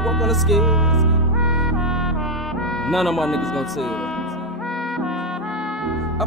to work on the skills. None of my niggas gon' tell.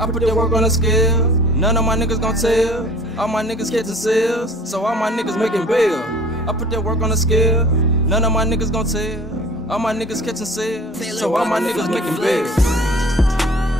I put that work on the scale. None of my niggas gon' tell. All my niggas catching sales, so all my niggas making bail. I put that work on the scale. None of my niggas gon' tell. All my niggas catching sales, so all my niggas making bail.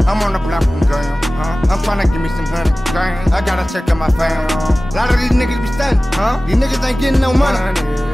I'm on the block from gun, huh? I'm tryna give me some honey. I gotta check on my fam. A lot of these niggas be stunning, huh? These niggas ain't getting no money.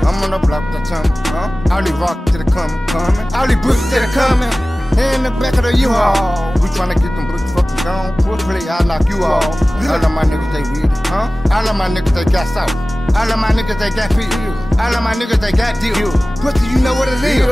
I'm on the block with the tummy, huh? All these rock to the coming, coming. All these bricks to the coming. In the back of the U-Haul. We tryna get them bricks fucking gone. Push play, I knock you off. All of my niggas, they weed, huh? All of my niggas, they got south. All of my niggas, they got feet. All of my niggas, they got deal. Pussy, you know what it is.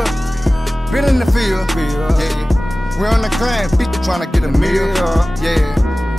Been in the field, yeah. We on the grind, bitch, we tryna get a meal. Yeah.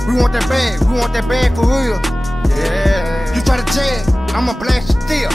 We want that bag, we want that bag for real. Yeah. You try to jag, I'ma blast you still.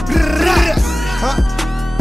Huh?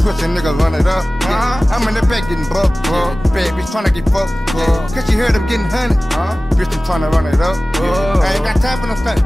Pussy nigga run it up. Uh-huh. I'm in the back getting bucked. Uh, bad bitch tryna get fucked. Yeah. Cause she heard I'm getting honey. Uh, bitch, I'm tryna run it up. Yeah. I ain't got time for no stuff.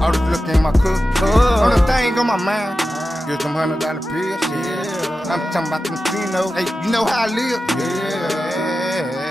All this look in my cook. All the thing on my mind. Get them hundred dollar pills. Yeah. I'm talking about them Tino. Hey, you know how I live? Yeah.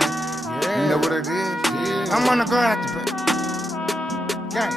yeah. You know what it is? Yeah. I'm on the grind at the gang.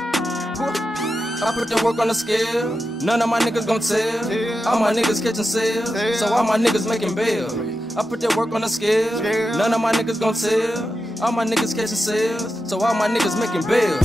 I put that work on the scale. None of my niggas gon' tell. All my niggas catching sales, so all my niggas making bail. I put that work on the scale. None of my niggas gon' tell. All my niggas catching sales, so all my niggas making bail.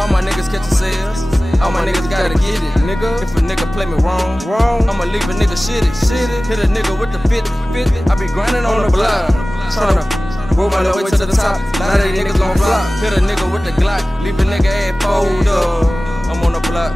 All my niggas catching sales. All my niggas gotta get it, nigga. If a nigga play me wrong, wrong, I'ma leave a nigga shitty, shitty. Hit a nigga with the 50, 50. I be grinding on the block, tryna Roll my way to the top. Now that niggas gon' flop. Hit a nigga with the Glock. Leave a nigga ass fold up. I'm on the block.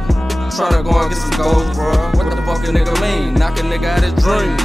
Try to go and get some goals, bro. What the fuck a nigga mean? Knock a nigga out his dreams.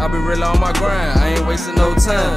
I be real on my grind. I ain't wasting no time.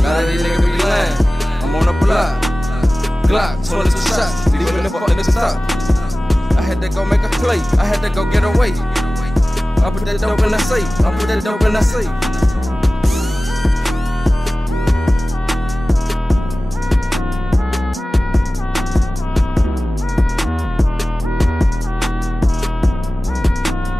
Now that these niggas be lying. I'm on the block. Glock, 22 shots. Fuck in the top. I had to go make a play. I had to go get away. I put that dope in the safe. I put that dope in the safe.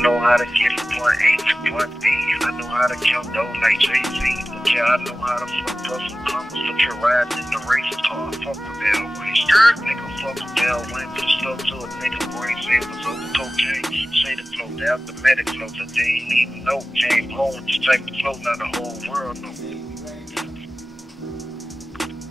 Know how to get from point A to point B. I know how to count dough like Jay-Z. Look here, I know how to fuck up some commas. Look here, riding in the race car. Fuck with that way. Skirt, nigga, fuck with that way. Pushed up to a nigga, brain said was over cocaine. Say the flow, the automatic flow, that they ain't even know. Came home this type of flow, now the whole world know.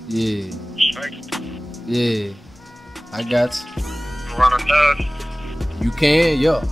Yeah. Yeah. I got you. Run another. You can, yeah.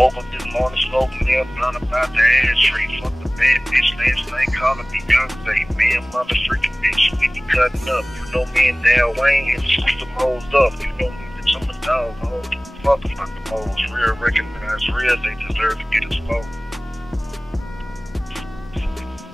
Woke up this morning, smoking me a blunt about the ass ashtray. Fuck the bad bitch, last night calling me Beyonce. Me and mother freaking bitch, we be cutting up. You know me and Dal Wayne and scoop the moles up. You know me, bitch, I'm a dog. A fuck the moles. Real recognize real, they deserve to get exposed.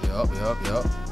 Yup, yup, yup.